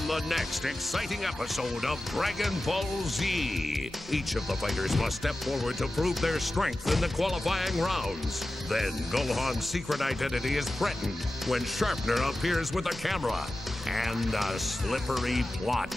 on the next exciting episode of Dragon Ball Z. Each of the fighters must step forward to prove their strength in the qualifying rounds. Then Gohan's secret identity is threatened when Sharpner appears with a camera and a slippery plot.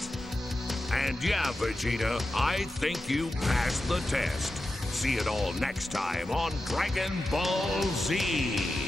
And yeah, Vegeta, I think you passed the test. See it all next time on Dragon Ball Z.